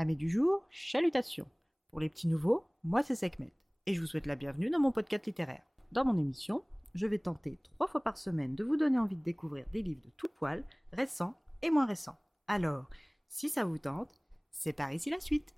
Amis du jour, chalutations. Pour les petits nouveaux, moi c'est Sekhmet et je vous souhaite la bienvenue dans mon podcast littéraire. Dans mon émission, je vais tenter trois fois par semaine de vous donner envie de découvrir des livres de tout poil, récents et moins récents. Alors, si ça vous tente, c'est par ici la suite.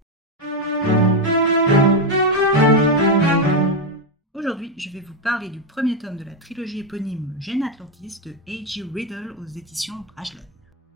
Aujourd'hui, je vais vous parler du premier tome de la trilogie éponyme Gêne Atlantis de A.G. Riddle aux éditions Brajlon.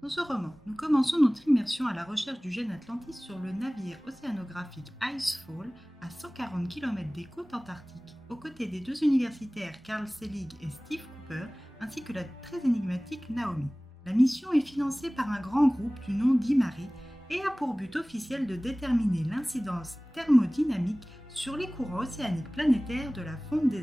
Dans ce roman, nous commençons notre immersion à la recherche du gène Atlantis sur le navire océanographique Icefall à 140 km des côtes antarctiques, aux côtés des deux universitaires Carl Selig et Steve Cooper, ainsi que la très énigmatique Naomi. La mission est financée par un grand groupe du nom d'Imari et a pour but officiel de déterminer l'incidence thermodynamique sur les courants océaniques planétaires de la fonte des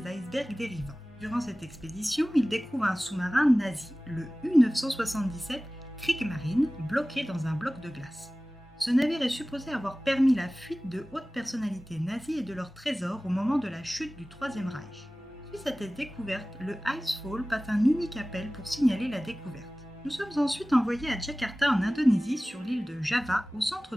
icebergs dérivants. Durant cette expédition, ils découvrent un sous-marin nazi, le U-977, Kriegsmarine, bloqué dans un bloc de glace. Ce navire est supposé avoir permis la fuite de hautes personnalités nazies et de leurs trésors au moment de la chute du Troisième Reich. Suite à cette découverte, le Icefall passe un unique appel pour signaler la découverte. Nous sommes ensuite envoyés à Jakarta en Indonésie sur l'île de Java au centre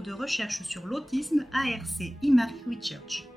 de recherche sur l'autisme ARC Imari Research.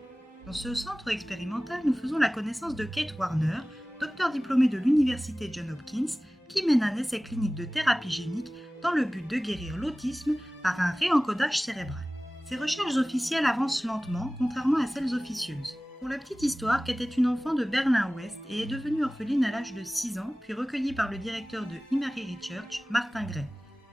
Dans ce centre expérimental, nous faisons la connaissance de Kate Warner, docteur diplômé de l'université John Hopkins qui mène un essai clinique de thérapie génique dans le but de guérir l'autisme par un réencodage cérébral. Ces recherches officielles avancent lentement, contrairement à celles officieuses. Pour la petite histoire, Kate est une enfant de Berlin-Ouest et est devenue orpheline à l'âge de 6 ans, puis recueillie par le directeur de Imari Research, Martin Gray.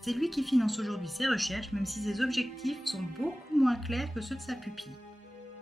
C'est lui qui finance aujourd'hui ses recherches, même si ses objectifs sont beaucoup moins clairs que ceux de sa pupille.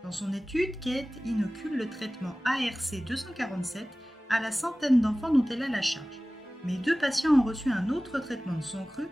Dans son étude, Kate inocule le traitement ARC 247 à la centaine d'enfants dont elle a la charge mais deux patients ont reçu un autre traitement de sang cru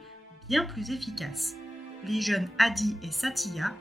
bien plus efficace. Les jeunes Adi et Satya,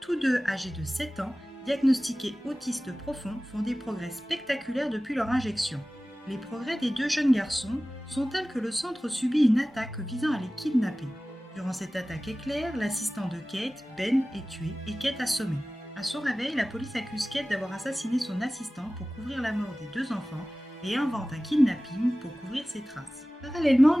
tous deux âgés de 7 ans, diagnostiqués autistes profonds, font des progrès spectaculaires depuis leur injection. Les progrès des deux jeunes garçons sont tels que le centre subit une attaque visant à les kidnapper. Durant cette attaque éclair, l'assistant de Kate, Ben, est tué et Kate assommée. À son réveil, la police accuse Kate d'avoir assassiné son assistant pour couvrir la mort des deux enfants et invente un kidnapping pour couvrir ses traces. Parallèlement,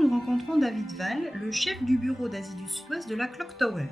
nous rencontrons David Val, le chef du bureau d'Asie du Sud-Ouest de la Clock Tower.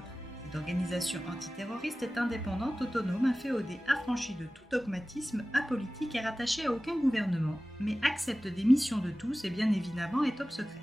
Cette organisation antiterroriste est indépendante, autonome, inféodée, affranchie de tout dogmatisme, apolitique et rattachée à aucun gouvernement, mais accepte des missions de tous et bien évidemment est top secrète.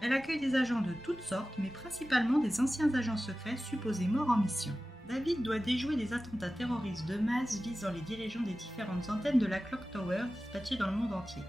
Elle accueille des agents de toutes sortes, mais principalement des anciens agents secrets supposés morts en mission. David doit déjouer des attentats terroristes de masse visant les dirigeants des différentes antennes de la Clock Tower dispatchées dans le monde entier.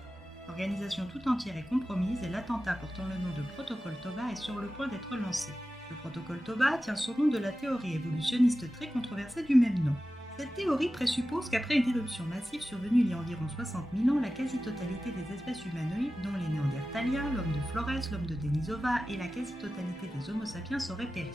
L'organisation tout entière est compromise et l'attentat portant le nom de Protocole Toba est sur le point d'être lancé. Le protocole Toba tient son nom de la théorie évolutionniste très controversée du même nom. Cette théorie présuppose qu'après une éruption massive survenue il y a environ 60 000 ans, la quasi-totalité des espèces humanoïdes, dont les Néandertaliens, l'homme de Flores, l'homme de Denisova et la quasi-totalité des Homo sapiens auraient péri.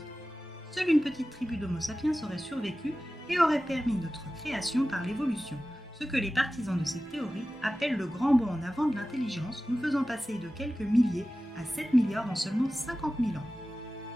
Seule une petite tribu d'Homo sapiens aurait survécu et aurait permis notre création par l'évolution, ce que les partisans de cette théorie appellent le grand bond en avant de l'intelligence, nous faisant passer de quelques milliers à 7 milliards en seulement 50 000 ans.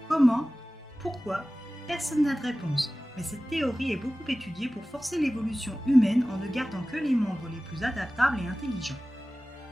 Comment? Pourquoi? Personne n'a de réponse, mais cette théorie est beaucoup étudiée pour forcer l'évolution humaine en ne gardant que les membres les plus adaptables et intelligents.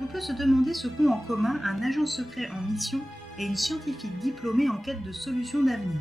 On peut se demander ce qu'ont en commun un agent secret en mission et une scientifique diplômée en quête de solutions d'avenir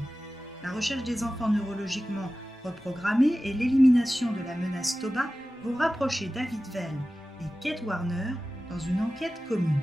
la recherche des enfants neurologiquement reprogrammés et l'élimination de la menace Toba vont rapprocher David Vell et Kate Warner dans une enquête commune.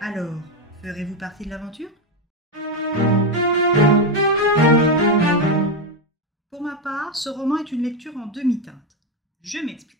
Alors, ferez-vous partie de l'aventure? Pour ma part, ce roman est une lecture en demi-teinte. Je m'explique.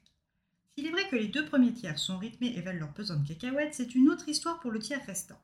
S'il est vrai que les deux premiers tiers sont rythmés et valent leur pesant de cacahuètes, c'est une autre histoire pour le tiers restant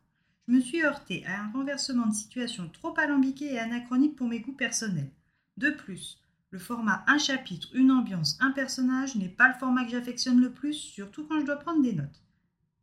je me suis heurté à un renversement de situation trop alambiqué et anachronique pour mes goûts personnels. De plus, le format un chapitre, une ambiance, un personnage n'est pas le format que j'affectionne le plus, surtout quand je dois prendre des notes.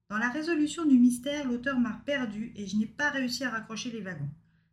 Dans la résolution du mystère, l'auteur m'a perdu et je n'ai pas réussi à raccrocher les wagons.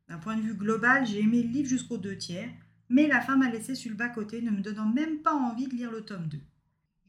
D'un point de vue global, j'ai aimé le livre jusqu'aux deux tiers, mais la fin m'a laissé sur le bas-côté, ne me donnant même pas envie de lire le tome 2.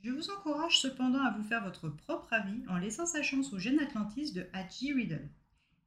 Je vous encourage cependant à vous faire votre propre avis en laissant sa chance au jeune Atlantis de H.G. Riddle.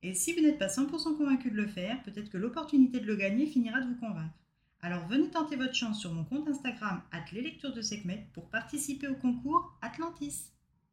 Et si vous n'êtes pas 100% convaincu de le faire, peut-être que l'opportunité de le gagner finira de vous convaincre. Alors venez tenter votre chance sur mon compte Instagram at lectures de Sekhmet pour participer au concours Atlantis.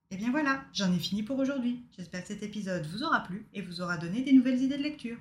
Et bien voilà, j'en ai fini pour aujourd'hui. J'espère que cet épisode vous aura plu et vous aura donné des nouvelles idées de lecture.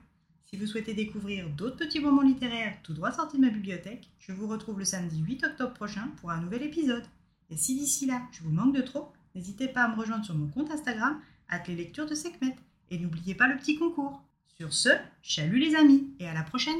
Si vous souhaitez découvrir d'autres petits moments littéraires tout droit sortis de ma bibliothèque, je vous retrouve le samedi 8 octobre prochain pour un nouvel épisode. Et si d'ici là, je vous manque de trop, n'hésitez pas à me rejoindre sur mon compte Instagram at lectures de Sekhmet et n'oubliez pas le petit concours. Sur ce, chalut les amis et à la prochaine